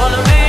wanna make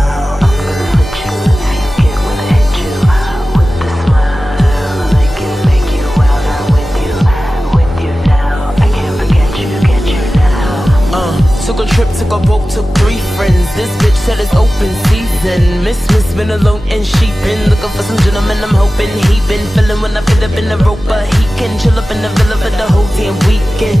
took three friends. This bitch said it's open season. Miss Miss been alone and she been looking for some gentleman. I'm hoping he been feeling when I fit up in the rope, but he can chill up in the villa for the whole damn weekend.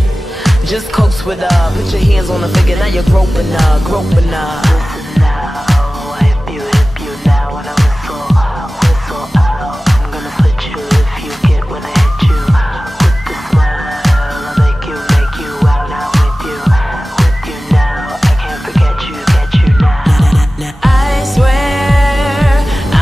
Just coax with her, put your hands on the figure, now you're groping her, groping her.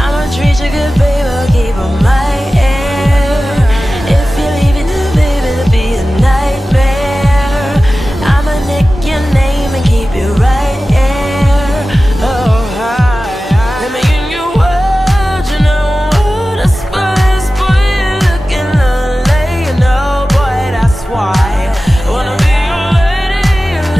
I'ma treat you good, baby. Keep my If you're leaving it'll be a nightmare I'ma nick your name and keep it. right